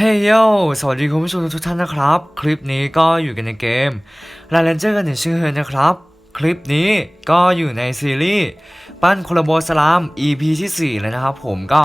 เฮ้ยโยสวัสดีคุณผู้ชมทุกท่านนะครับ คลิปนี้ก็อยู่กันในเกมลาเลนเจอร์กันอย่างเชื่อเคยนะครับ คลิปนี้ก็อยู่ในซีรีส์ปั้นโคลาโบสลาม EP ที่4แล้วนะครับผมก็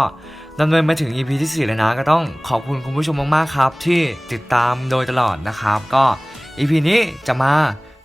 ดำเนินมาถึง EP ที่4แล้วนะ ก็ต้องขอบคุณคุณผู้ชมมากๆครับ ที่ติดตามโดยตลอดนะครับ ก็ EP นี้จะมา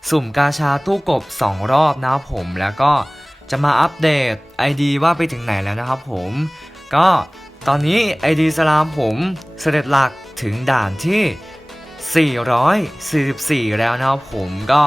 สุ่มกาชาตู้กบ 2 รอบนะครับผมแล้วก็จะมาอัปเดต ID ว่าไปถึงไหนแล้วนะครับผมก็ ตอนนี้ ID สลามผมเสด็จหลักถึงด่านที่ 444 แล้วนะครับผมก็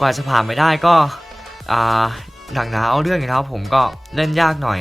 กว่าจะผ่านไปได้ก็หนักหนาเอาเรื่องอยู่นะครับผมก็เล่นยากหน่อย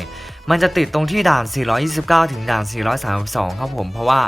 มันจะติดตรงที่ด่าน 429 ถึงด่าน 432 ครับผมเพราะว่า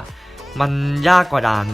มันยากกว่าด่าน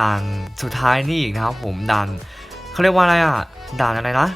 ด่านสุดท้ายนี่อีกนะครับผมด่านเขาเรียกว่าอะไรอะด่านอะไรนะ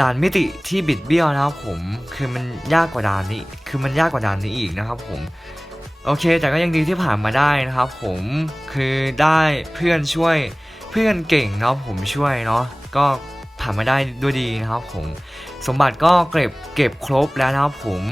ด่านมิติที่บิดเบี้ยวนะครับผมคือมันยากกว่าด่านนี้ คือมันยากกว่าด่านนี้อีกนะครับผมโอเค แต่ก็ยังดีที่ผ่านมาได้นะครับ ผมคือได้เพื่อนช่วยเพื่อนเก่งเนาะผมช่วยเนาะก็ผ่านมาได้ด้วยดีนะครับ ผม สมบัติก็เก็บเก็บครบแล้วนะครับ ผม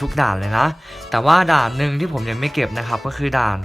ทุกด่านเลยนะ แต่ว่าด่านหนึ่งที่ผมยังไม่เก็บนะครับ ก็คือด่าน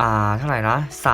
อ่าเท่าไหร่นะ300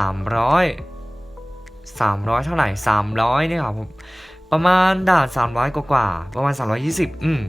300 เท่าไหร่300เนี่ยครับผม ประมาณด่าน300กว่ากว่าประมาณ 320 อืม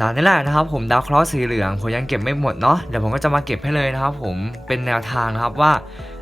ด่านนี้แหละนะครับ ผมดาวคราะห์สีเหลืองผมยังเก็บไม่หมดเนาะเดี๋ยวผมก็จะมาเก็บให้เลยนะครับ ผมเป็นแนวทางนะครับว่า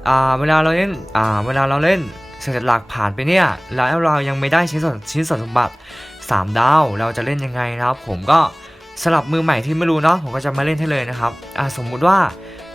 อ่าเวลาเราเล่นอ่าเวลาเราเล่นเสร็จหลักผ่านไปเนี่ย แล้วเรายังไม่ได้ชิ้นส่วนชิ้นส่วนสมบัติ 3 ดาวเราจะเล่นยังไงนะครับ ผมก็สลับมือใหม่ที่ไม่รู้เนาะผมก็จะมาเล่นให้เลยนะครับอ่าสมมุติว่า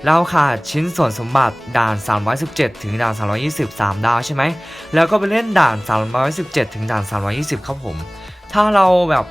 เราขาดชิ้นส่วนสมบัติด่าน 317 ถึงด่าน 320 3 ดาวใช่ไหม แล้วก็ไปเล่นด่าน 317 ถึงด่าน 320 ครับผม ถ้าเราแบบ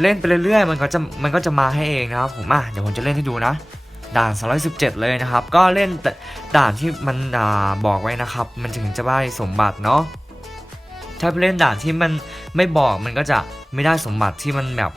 เล่นไปเรื่อยๆ มันก็จะมันก็จะมาให้เองนะครับผมอะเดี๋ยวผมจะเล่นให้ดูนะ ด่าน 317 เลยนะครับ ก็เล่นแต่ด่านที่มันอ่าบอกไว้นะครับ มันถึงจะได้สมบัติเนาะ ถ้าไปเล่นด่านที่มันไม่บอกมันก็จะไม่ได้สมบัติที่มันแบบ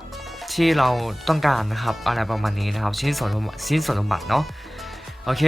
ที่เราต้องการนะครับ อะไรประมาณนี้นะครับ ชิ้นส่วนชิ้นส่วนสมบัติเนาะ โอเค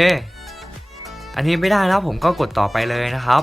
อันนี้ไม่ได้นะผมก็กดต่อไปเลยนะครับ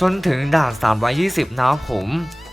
จนถึงด่าน 320 นะครับผม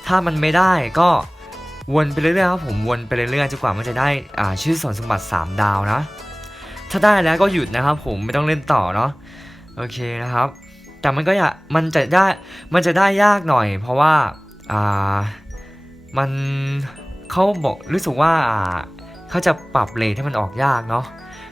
ถ้ามันไม่ได้ก็วนไปเรื่อยๆครับผมวนไปเรื่อยๆจนกว่ามันจะได้อ่าชื่อส่วนสมบัติ 3 ดาวนะ ถ้าได้แล้วก็หยุดนะครับผมไม่ต้องเล่นต่อเนาะโอเคนะครับ แต่มันก็อยากมันจะได้มันจะได้ยากหน่อย เพราะว่าอ่ามันเขาบอกรู้สึกว่าอ่าเขาจะปรับเลทให้มันออกยากเนาะ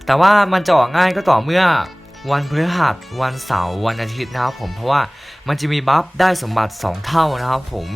แต่ว่ามันจะออกง่ายก็ต่อเมื่อวันพฤหัสวันเสาร์วันอาทิตย์นะครับผมเพราะว่ามันจะมีบัฟได้สมบัติ 2 เท่านะครับผม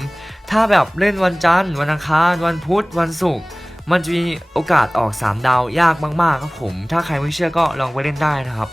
ถ้าแบบเล่นวันจันทร์ วันอังคารวันพุธวันศุกร์มันจะมีโอกาสออก 3 ดาวยากมากๆครับผม ถ้าใครไม่เชื่อก็ลองไปเล่นได้นะครับ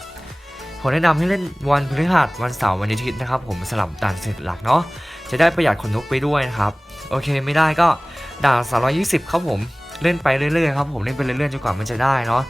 ผมแนะนำให้เล่นวันพฤหัสวันเสาร์วันอาทิตย์นะครับผมสลับด่านเสร็จหลักเนาะจะได้ประหยัดขนนกไปด้วยนะครับ โอเคไม่ได้ก็ด่าน320 ครับผม เล่นไปเรื่อยๆครับผมเล่นไปเรื่อยๆจนกว่ามันจะได้เนาะ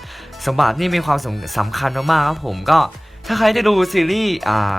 สมบัตินี่มีความสำคัญมากๆครับผมก็ถ้าใครได้ดูซีรีส์อ่า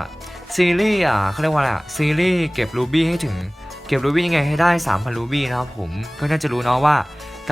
ซีรีส์อ่าเขาเรียกว่าอะไรซีรีส์เก็บรูบี้ให้ถึงเก็บรูบี้ยังไงให้ได้ 3,000รูบี้นะครับผมก็น่าจะรู้เนาะว่า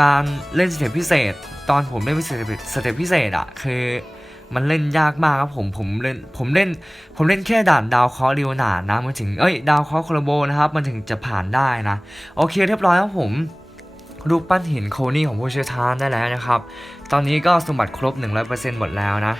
การเล่นสเต็ปพิเศษ ตอนผมเล่นสเต็ปสเต็ปพิเศษอะคือมันเล่นยากมากครับผมผมเล่นผมเล่นผมเล่นแค่ด่านดาวเคราะห์เรียวหนานะมันถึงเอ้ยดาวเคราะห์โคลโบนะครับมันถึงจะผ่านได้นะ โอเคเรียบร้อยครับผม รูปปั้นหินโคนี่ของผู้เชี่ยวชาญได้แล้วนะครับ ตอนนี้ก็สมบัติครบ 100%หมดแล้วนะ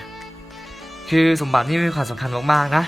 คือสมบัตินี่มีความสำคัญมากๆนะ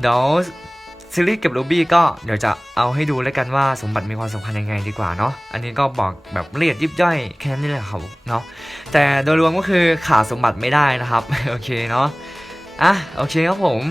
เดี๋ยวซีรีส์เก็บรูบี้ก็เดี๋ยวจะเอาให้ดูแล้วกันว่าสมบัติมีความสำคัญยังไงดีกว่าเนาะ อันนี้ก็บอกแบบละเอียดยิบย่อยแค่นี้แหละครับเนาะ แต่โดยรวมก็คือขาดสมบัติไม่ได้นะครับ โอเคเนาะ อะโอเคครับผม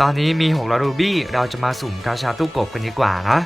ตอนนี้มี600รูบี้เราจะมาสุ่มกาชาตู้กบกันดีกว่านะ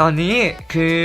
ตอนนี้คือ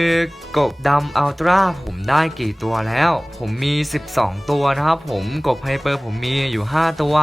กบดำอัลตร้าผมได้กี่ตัวแล้ว ผมมี 12 ตัวนะครับผมกบไฮเปอร์ผมมีอยู่ 5 ตัว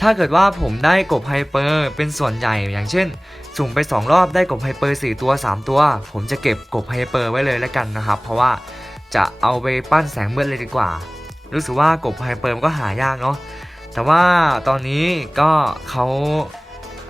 ถ้าเกิดว่าผมได้กบไฮเปอร์เป็นส่วนใหญ่อย่างเช่น สุ่มไป 2 รอบได้กบไฮเปอร์4ตัว 3 ตัว ผมจะเก็บกบไฮเปอร์ไว้เลยแล้วกันนะครับ เพราะว่าจะเอาไปปั้นแสงมืดเลยดีกว่า รู้สึกว่ากบไฮเปอร์มันก็หายากเนาะแต่ว่าตอนนี้ก็เขา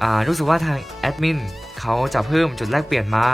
อ่ารู้สึกว่าทางแอดมินเขาจะเพิ่มจุดแลกเปลี่ยนมา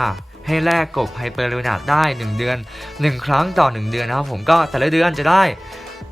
ให้แลกกบไฮเปอร์เลวนาดได้ 1 เดือน 1 ครั้งต่อ 1 เดือนนะครับผมก็แต่ละเดือนจะได้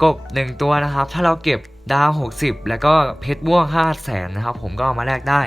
กบ 1 ตัวนะครับ ถ้าเราเก็บดาว 60 แล้วก็เพชรม่วง5 0 0แสนนะครับผมก็ามาแลกได้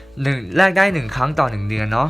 1แลกได้ 1 ครั้งต่อ 1 เดือนเนาะ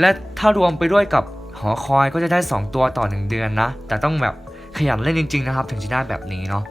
และถ้ารวมไปด้วยกับหอคอยก็จะได้ 2 ตัวต่อ 1 เดือนนะ แต่ต้องแบบขยันเล่นจริง ๆ นะครับ ถึงจะได้แบบนี้เนาะ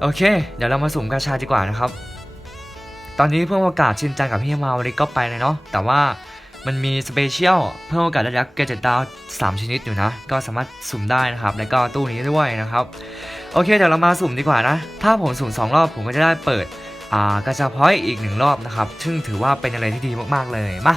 โอเค เดี๋ยวเรามาสุ่มกาชาดีกว่านะครับ ตอนนี้เพิ่มโอกาสชินจังกับพี่มาวันนี้ก็ไปเลยเนาะแต่ว่า มันมีสเปเชียลเพิ่มโอกาสได้รับเกจดาว3ชนิดอยู่นะ ก็สามารถสุ่มได้นะครับ แล้วก็ตู้นี้ด้วยนะครับ โอเคเดี๋ยวเรามาสุ่มดีกว่านะ ถ้าผมสุ่มสองรอบผมก็จะได้เปิดอ่ากาชาพอยอีกหนึ่งรอบนะครับ ซึ่งถือว่าเป็นอะไรที่ดีมากๆเลยมา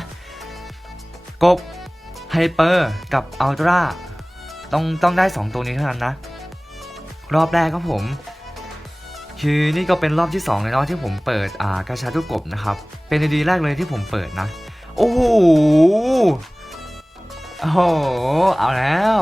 กบไฮเปอร์กับอัลตร้าต้องต้องได้ 2 ตัวนี้เท่านั้นนะ รอบแรกครับผม คือนี่ก็เป็นรอบที่2เลยเนาะที่ผมเปิดอ่ากาชาทุกกบนะครับ เป็นดีแรกเลยที่ผมเปิดนะ โอ้โหโอ้โห เอาแล้ว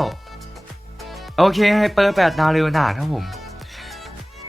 โอเคไฮเปอร์แปดดาวเรวนาครับผม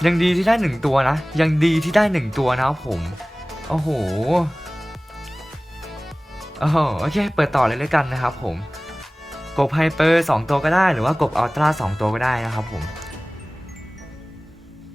ยังดีที่ได้หนึ่งตัวนะ ยังดีที่ได้หนึ่งตัวนะครับผม โอ้โห โอ้โห โอเค เปิดต่อเลยเลยกันนะครับผม กบไฮเปอร์สองตัวก็ได้หรือว่ากบอัลตร้าสองตัวก็ได้นะครับผม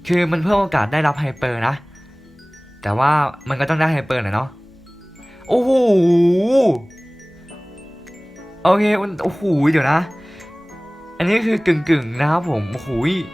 คือมันเพิ่มโอกาสได้รับไฮเปอร์นะ แต่ว่ามันก็ต้องได้ไฮเปอร์น่อยเนาะ โอ้โหโอเคมันโอ้โหเดี๋ยวนะ อันนี้คือกึ่งกึ่งนะครับผมโอ้โห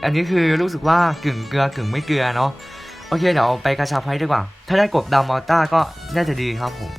อันนี้คือรู้สึกว่ากึ่งเกลือกึ่งไม่เกลือเนาะโอเคเดี๋ยวไปกระชับไพ่ดีกว่า ถ้าได้กบดำอัลต้าก็น่าจะดีครับผม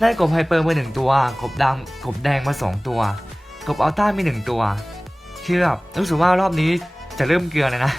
ได้กบไฮเปอร์มาหนึ่งตัว กบดำกบแดงมาสองตัว กบอัลต้ามีหนึ่งตัวคือแบบรู้สึกว่ารอบนี้จะเริ่มเกลือเลยนะ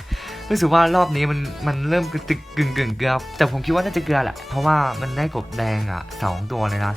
รู้สึกว่ารอบนี้มันมันเริ่มกึ่งกึ่งกึ่งเกลือแต่ผมคิดว่าน่าจะเกลือแหละเพราะว่ามันได้กบแดงอะสองตัวเลยนะ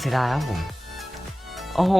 เสียดายครับผมโอ้โห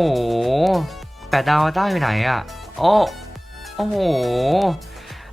แปดดาวอัลต้าอยู่ไหนอะโอ้โอ้โห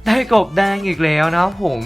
ได้กบแดงอีกแล้วนะผม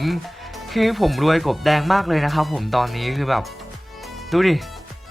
คือผมรวยกบแดงมากเลยนะครับผมตอนนี้คือแบบ ดูดิ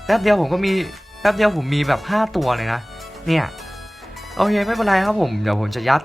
แป๊บเดียวผมก็มีแป๊บเดียวผมมีแบบ 5 ตัวเลยนะ เนี่ย โอเค ไม่เป็นไรครับผม เดี๋ยวผมจะยัด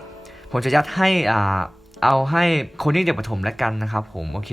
ผมจะยัดให้อ่า เอาให้คนที่เด็กประถมแล้วกันนะครับ ผมโอเค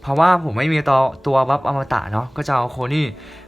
เพราะว่าผมไม่มีตัวตัวบัฟอมตะเนาะก็จะเอาคนที่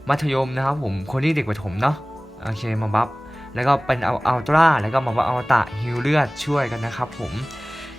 มัธยมนะครับ ผมคนที่เด็กประถมเนาะโอเคมาบัฟแล้วก็เป็นเอาอัลตร้าแล้วก็มาบัฟอมตะฮิวเลือดช่วยกันนะครับ ผม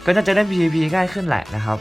ก็น่าจะได้ PVP ง่ายขึ้นแหละนะครับ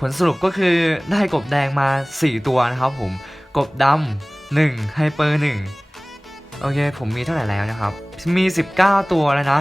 ผลสรุปก็คือได้กบแดงมา 4 ตัวนะครับผมกบดำ1ไฮเปอร์1โอเค ผมมีเท่าไหร่แล้วนะครับ มี 19 ตัวแล้วนะ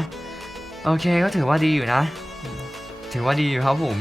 โอเคก็ถือว่าดีอยู่นะ ถือว่าดีอยู่ครับผม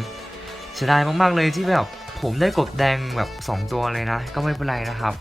เสียดายมากๆเลยที่แบบผมได้กบแดงแบบ 2 ตัวเลยนะ ก็ไม่เป็นไรนะครับ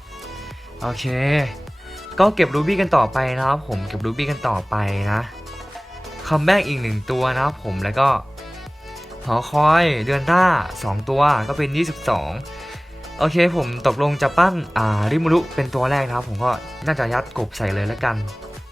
โอเค ก็เก็บรูบี้กันต่อไปนะครับผมเก็บรูบี้กันต่อไปนะคัมแบ็กอีกหนึ่งตัวนะครับผมแล้วก็หอคอยเดือนหน้า 2 ตัวก็เป็น 22 โอเคผมตกลงจะปั้นอ่าริมูรุเป็นตัวแรกนะครับ ผมก็น่าจะยัดกบใส่เลยแล้วกัน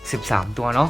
13 ตัวเนาะ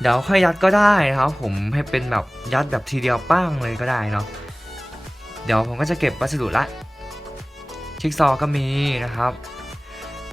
เดี๋ยวค่อยยัดก็ได้นะครับผมให้เป็นแบบยัดแบบทีเดียวป้างเลยก็ได้เนาะเดี๋ยวผมก็จะเก็บวัสดุละชิกซอว์ก็มีนะครับ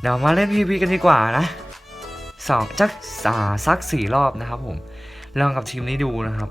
เดี๋ยวมาเล่น PVP กันดีกว่านะสองจักอ่าสักสี่รอบนะครับผมลองกับทีมนี้ดูนะครับ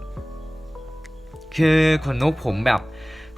คือขนนกผมแบบ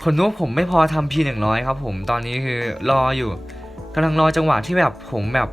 ขนนกผมไม่พอทำพีหนึ่งร้อยครับผมตอนนี้คือรออยู่กำลังรอจังหวะที่แบบผมแบบ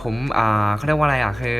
ผมอ่าเขาเรียกว่าอะไรอะคือ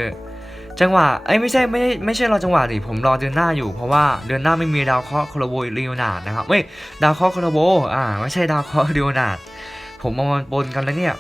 จังหวะเอ้ไม่ใช่ไม่ใช่ไม่ใช่รอจังหวะดิผมรอเดือนหน้าอยู่เพราะว่าเดือนหน้าไม่มีดาวเคราะห์โคลโบลีโอนาดนะครับเว้ยดาวเคราะห์โคลโบอ่าไม่ใช่ดาวเคราะห์ลีโอนาดผมเอามาปนกันแล้วเนี่ย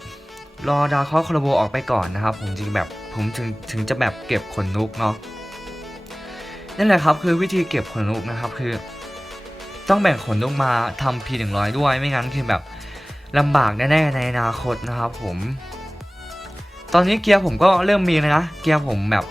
รอดาวเคราะห์โคลโบออกไปก่อนนะครับ ผมจึงแบบผมถึงถึงจะแบบเก็บขนนกเนาะนั่นแหละครับคือวิธีเก็บขนนกนะครับคือ ต้องแบ่งขนนกมาทำ P100 ด้วยไม่งั้นคือแบบลำบากแน่ๆในอนาคตนะครับผม ตอนนี้เกียร์ผมก็เริ่มมีแล้วนะ เกียร์ผมแบบ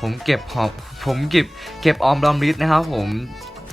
ผมเก็บหอบผมเก็บเก็บออมรอมริดนะครับ ผม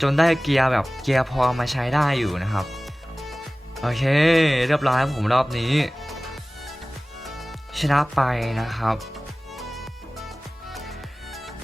จนได้เกียร์แบบเกียร์พอมาใช้ได้อยู่นะครับโอเค เรียบร้อยผมรอบนี้ ชนะไปนะครับ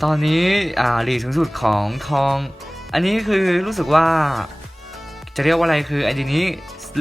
ตอนนี้อ่าลีสูงสุดของทอง อันนี้คือรู้สึกว่าจะเรียกว่าอะไรคือไอดีนี้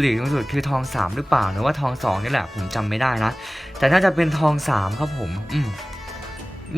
ลีดสูงสุดคือทอง 3 หรือเปล่าหรือว่าทอง2นี่แหละผมจำไม่ได้นะ แต่น่าจะเป็นทอง 3 ครับผม อืม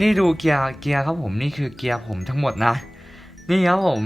นี่ดูเกียร์เกียร์ครับผมนี่คือเกียร์ผมทั้งหมดนะ นี่ครับผม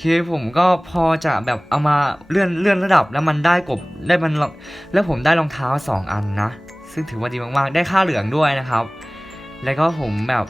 คือผมก็พอจะแบบเอามาเลื่อนเลื่อนระดับแล้วมันได้กบได้มันแล้วผมได้รองเท้า 2 อันนะ ซึ่งถือว่าดีมากๆ ได้ค่าเหลืองด้วยนะครับ แล้วก็ผมแบบ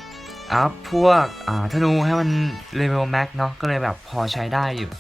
อัพพวกอ่าธนูให้มันเลเวลแม็กเนาะก็เลยแบบพอใช้ได้อยู่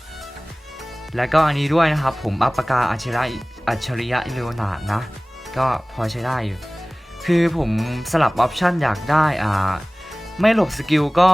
แล้วก็อันนี้ด้วยนะครับ ผมอัพปากกาอัจฉริยะอัจฉริยะเลวนาดนะ ก็พอใช้ได้อยู่ คือผมสลับออปชันอยากได้อ่าไม่หลบสกิลก็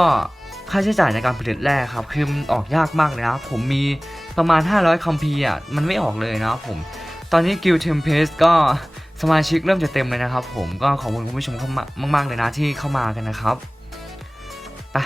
ค่าใช้จ่ายในการผลิตแร่ครับคือมันออกยากมากเลยนะผมมีประมาณ 500คัมภีอะมันไม่ออกเลยนะครับผมตอนนี้กิลเทมเพสก็สมาชิกเริ่มจะเต็มเลยนะครับผมก็ขอบคุณคุณผู้ชมเข้ามามากๆเลยนะที่เข้ามากันนะครับไป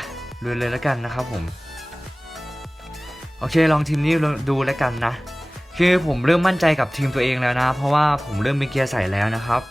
ดูเลยแล้วกันนะครับผม โอเคลองทีมนี้ดูแล้วกันนะ คือผมเริ่มมั่นใจกับทีมตัวเองแล้วนะ เพราะว่าผมเริ่มมีเกียร์ใส่แล้วนะครับ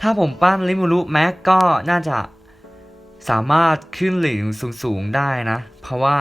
ถ้าผมปั้นลิมูรุแม็กก็น่าจะสามารถขึ้นหลิงสูงๆได้นะ เพราะว่า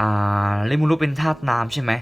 อ่าลิมูรุเป็นธาตุน้ำใช่ไหม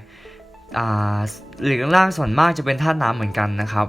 อ่าหลิงล่างส่วนมากจะเป็นธาตุน้ำเหมือนกันนะครับ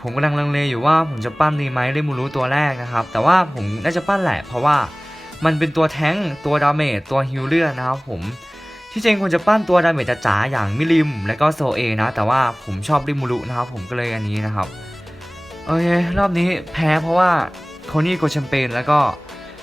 ผมกำลังลังเลอยู่ว่าผมจะปั้นดีไหมลิมูรุตัวแรกนะครับ แต่ว่าผมน่าจะปั้นแหละเพราะว่ามันเป็นตัวแท้งตัวดาเมจตัวฮิลเลือดนะครับผมที่จริงควรจะปั้นตัวดาเมจจ๋าอย่างมิลิม และก็โซเอนะ แต่ว่าผมชอบริมูรุนะครับผมก็เลยอันนี้นะครับ โอเครอบนี้แพ้เพราะว่าโคนี่โกแชมเปญแล้วก็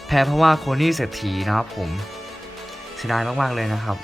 แพ้เพราะว่าโคนี่เศรษฐีนะครับผมเสียดายมากๆเลยนะครับ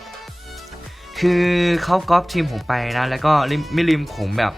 คือเขาก๊อปทีมผมไปนะแล้วก็ริมมิลิมผมแบบ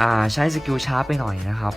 อ่าใช้สกิลช้าไปหน่อยนะครับ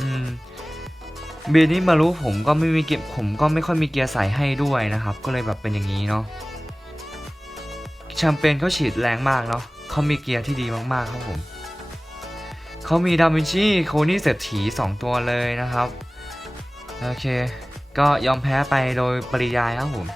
อืมเบนี่มารู้ผมก็ไม่มีเก็บผมก็ไม่ค่อยมีเกียร์ใส่ให้ด้วยนะครับ ก็เลยแบบเป็นอย่างนี้เนาะแชมเปญเขาฉีดแรงมากเนาะเขามีเกียร์ที่ดีมากๆครับผม เขามีดาวินชีโคนี่เศรษฐี2 ตัวเลยนะครับ โอเค ก็ยอมแพ้ไปโดยปริยายครับผม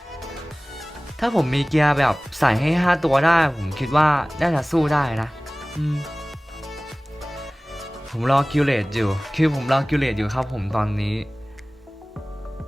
ถ้าผมมีเกียร์แบบใส่ให้ 5 ตัวได้ ผมคิดว่าน่าจะสู้ได้นะมผมรอคิวเลตอยู่ คือผมรอคิวเลตอยู่ครับผมตอนนี้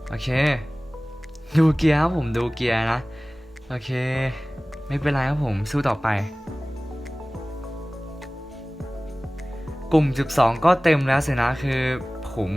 โอเค ดูเกียร์ครับผมดูเกียร์นะ โอเค ไม่เป็นไรครับผมสู้ต่อไป กลุ่ม 12 ก็เต็มแล้วสินะคือผม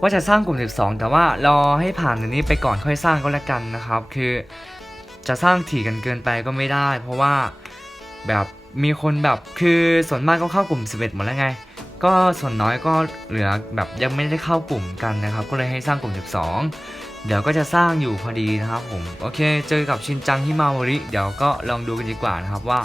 ว่าจะสร้างกลุ่ม 12 แต่ว่ารอให้ผ่านอันนี้ไปก่อนค่อยสร้างก็แล้วกันนะครับ คือจะสร้างถี่กันเกินไปก็ไม่ได้ เพราะว่าแบบมีคนแบบคือส่วนมากก็เข้ากลุ่ม 11 หมดแล้วไง ก็ส่วนน้อยก็เหลือแบบยังไม่ได้เข้ากลุ่มกันนะครับ ก็เลยให้สร้างกลุ่ม 12 เดี๋ยวก็จะสร้างอยู่พอดีนะครับผมโอเค เจอกับชินจังฮิมาวริเดี๋ยวก็ลองดูกันดีกว่านะครับว่า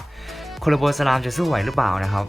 โคโลโบสลามจะสู้ไหวหรือเปล่านะครับ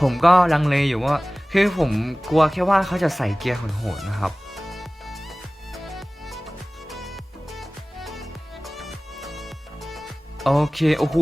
ผมก็ลังเลอยู่ว่า คือผมกลัวแค่ว่าเขาจะใส่เกียร์โหดๆนะครับ โอเค โอ้โห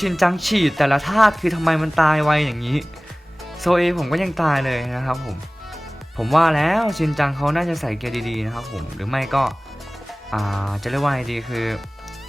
ชินจังฉีดแต่ละธาตุคือทำไมมันตายไวอย่างนี้ โซเอผมก็ยังตายเลยนะครับผม ผมว่าแล้วชินจังเขาน่าจะใส่เกียร์ดีๆนะครับผม หรือไม่ก็ อ่า จะเรียกว่าไงดีคือ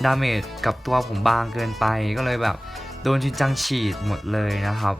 ดาเมจกับตัวผมบางเกินไปก็เลยแบบ โดนชินจังฉีดหมดเลยนะครับ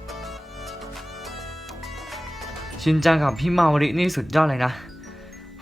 ชินจังกับพี่เมารินี่สุดยอดเลยนะ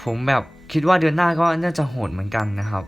ผมแบบคิดว่าเดือนหน้าก็น่าจะโหดเหมือนกันนะครับ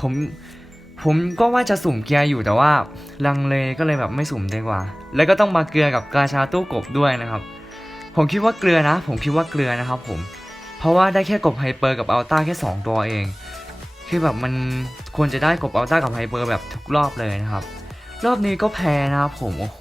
ผมผมก็ว่าจะสุ่มเกียร์อยู่แต่ว่าลังเลก็เลยแบบไม่สุ่มดีกว่า แล้วก็ต้องมาเกลือกับกาชาตู้กบด้วยนะครับ ผมคิดว่าเกลือนะ ผมคิดว่าเกลือนะครับ ผม เพราะว่าได้แค่กบไฮเปอร์กับอัลต้าแค่ 2 ตัวเองคือแบบมันควรจะได้กบอัลต้ากับไฮเปอร์แบบทุกรอบเลยนะครับ รอบนี้ก็แพ้นะครับผมโอ้โห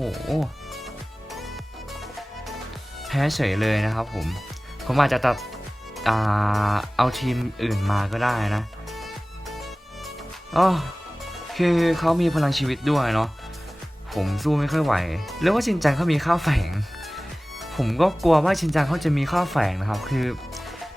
พ้เฉยเลยนะครับผม ผมอาจจะตัดเอาทีมอื่นมาก็ได้นะอ๋อคือเขามีพลังชีวิตด้วยเนาะ ผมสู้ไม่ค่อยไหว แล้วว่าชินจังเขามีข้าวแฝง ผมก็กลัวว่าชินจังเขาจะมีข้าวแฝงนะครับ คือ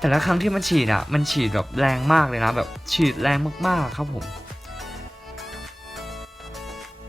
แต่ละครั้งที่มันฉีดอะ มันฉีดแบบแรงมากเลยนะ แบบฉีดแรงมากๆครับผม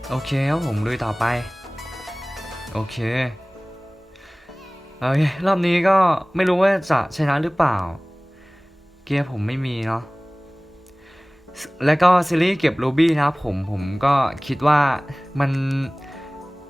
โอเคครับผมลุยต่อไป โอเค โอเครอบนี้ก็ไม่รู้ว่าจะชนะหรือเปล่า เกียร์ผมไม่มีเนาะแล้วก็ซีรีส์เก็บรูบี้นะครับผมผมก็คิดว่ามัน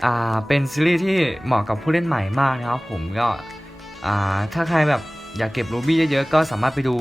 อ่าเป็นซีรีส์ที่เหมาะกับผู้เล่นใหม่มากนะครับผมก็อ่าถ้าใครแบบอยากเก็บรูบี้เยอะๆก็สามารถไปดู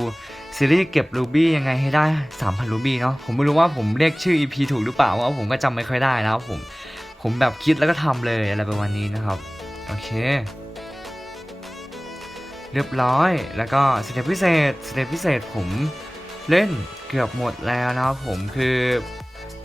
ซีรีส์เก็บรูบี้ยังไงให้ได้ 3,000รูบี้เนาะผมไม่รู้ว่าผมเรียกชื่อ EP ถูกหรือเปล่าว่าผมก็จำไม่ค่อยได้นะครับผมผมแบบคิดแล้วก็ทำเลยอะไรประมาณนี้นะครับ โอเค เรียบร้อย แล้วก็สเตปพิเศษสเตปพิเศษผมเล่นเกือบหมดแล้วนะครับผมคือ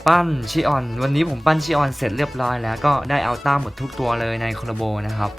ปั้นชิออน วันนี้ผมปั้นชิออนเสร็จเรียบร้อยแล้วก็ได้เอาต้าหมดทุกตัวเลยในคอลโบนะครับ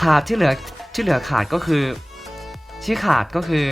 ขาดที่เหลือที่เหลือขาดก็คือที่ขาดก็คือ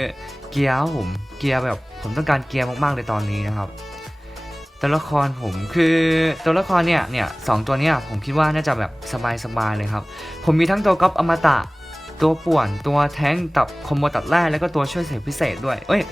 เกียร์ผมเกียร์แบบผมต้องการเกียร์มากๆเลยตอนนี้นะครับตัวละครผมคือตัวละครเนี่ยเนี่ยสองตัวเนี้ยผมคิดว่าน่าจะแบบสบายๆเลยครับ ผมมีทั้งตัวก๊อปอมตะ ตัวป่วนตัวแท้งตับคอมโบตัดแรกแล้วก็ตัวช่วยเสกพิเศษด้วย เอ้ย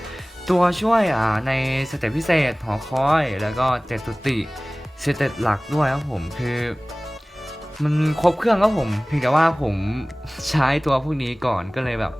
ตัวช่วยอ่าในสเตตพิเศษหอคอย แล้วก็เจตุติสเตตหลักด้วยครับผมคือมันครบเครื่องครับผมเพียงแต่ว่าผมใช้ตัวพวกนี้ก่อนก็เลยแบบ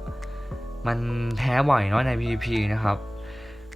มันแพ้บ่อยเนาะใน PVP นะครับ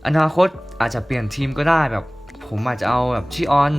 อนาคตอาจจะเปลี่ยนทีมก็ได้แบบ ผมอาจจะเอาแบบชิออน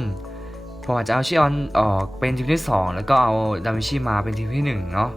ผมอาจจะเอาชิออนออกเป็นทีมที่ 2 แล้วก็เอาดามิชิมาเป็นทีมที่1เนาะ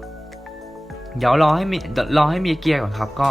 เดี๋ยวรอให้มีรอให้มีเกียร์ก่อนครับ ก็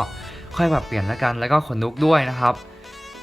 ค่อยแบบเปลี่ยนแล้วกันแล้วก็ขนนุกด้วยนะครับ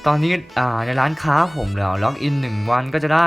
ตอนนี้ในร้านค้าผมเดี๋ยวล็อกอิน 1 วันก็จะได้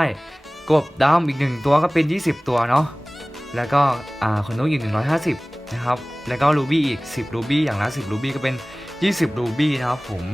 กบดำอีก 1 ตัวก็เป็น 20 ตัวเนาะแล้วก็อ่าขนนุกอีก 150 นะครับ แล้วก็รูบี้อีก 10รูบี้อย่างละ 10รูบี้ก็เป็น 20รูบี้นะครับผม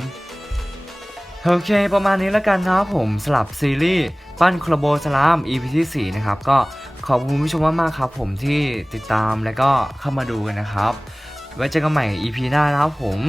โอเค ประมาณนี้แล้วกันนะครับผมสลับซีรีส์ ปั้นโครโบสลาม EP ที่ 4 นะครับ ก็ ขอบคุณผู้ชมมากๆครับผมที่ติดตามและก็เข้ามาดูกันนะครับ ไว้เจอกันใหม่ EP หน้านะครับผม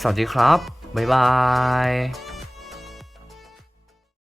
สวัสดีครับ บ๊ายบาย